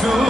too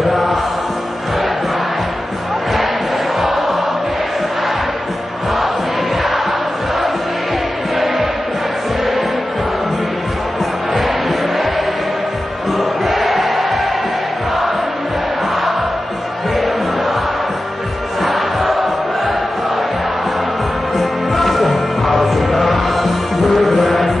Thank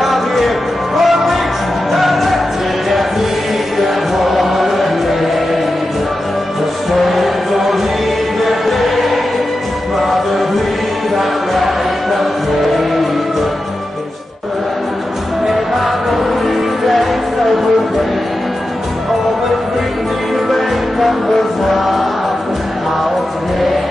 you.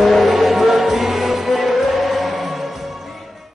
day.